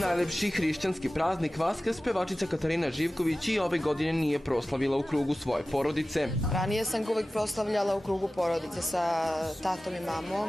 Najlepši hrišćanski praznik Vaskrs pevačica Katarina Živković i ove godine nije proslavila u krugu svoje porodice. Ranije sam ga uvek proslavljala u krugu porodice sa tatom i mamom,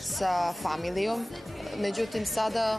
sa familijom. Međutim, sada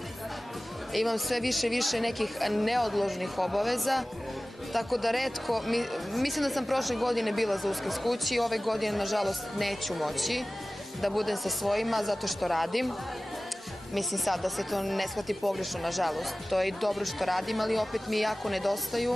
imam sve više i više nekih neodložnih obaveza, tako da redko, mi, mislim da sam prošle godine bila za uskrs kući, ove godine, nažalost, neću moći da budem sa svojima zato što radim. Mislim sad da se to ne shvati pogrešno, nažalost. To je dobro što radim, ali opet mi jako nedostaju.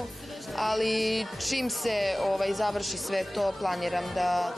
Ali čim se ovaj, završi sve to, planiram da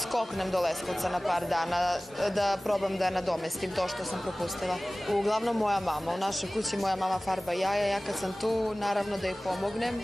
skoknem do Leskovca na par dana, da probam da nadomestim to što sam propustila. Uglavnom moja mama, u našoj kući moja mama farba jaja, ja kad sam tu, naravno da joj pomognem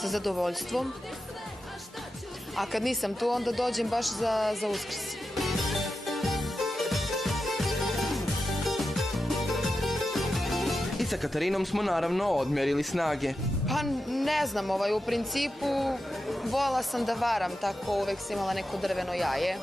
sa zadovoljstvom. A kad nisam tu, onda dođem baš za, za uskrs. Sa Katarinom smo naravno odmerili snage. Pa ne znam, ovaj, u principu vola sam da varam, tako uvek sam imala neko drveno jaje.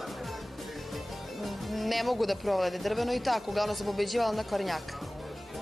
Ne mogu da provlade drveno i tako, uglavnom sam pobeđivala na kornjaka.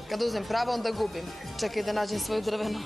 Kad uzmem pravo, onda gubim. Čekaj da nađem svoju drveno.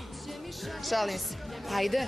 Šalim se. Ajde.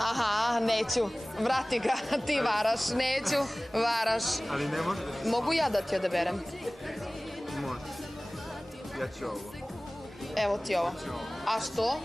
Aha, neću. Vrati ga, ti varaš. Neću, varaš. Ali ne može da Mogu ja da ti odaberem? može. Ja ću ovo. Evo ti ovo. A što?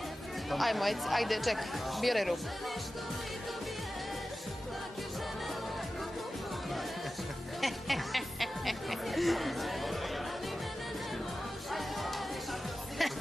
Ajmo, ajde, čekaj, biraj ruku.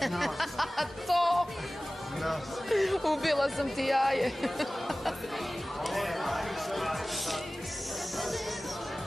to! Ubila sam ti jaje.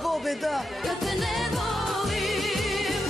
Pobeda! Kad te ne volim